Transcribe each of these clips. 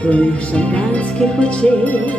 твоїх шампанських очей,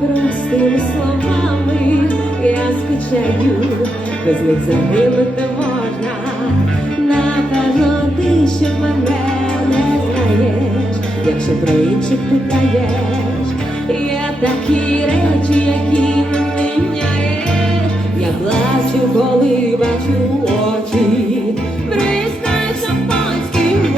простими словами я скучаю, без них загинути можна. Напевно, ти ще мене не знаєш, якщо про інших питаєш, є такі речі, які не міняєш. Я плачу, коли бачу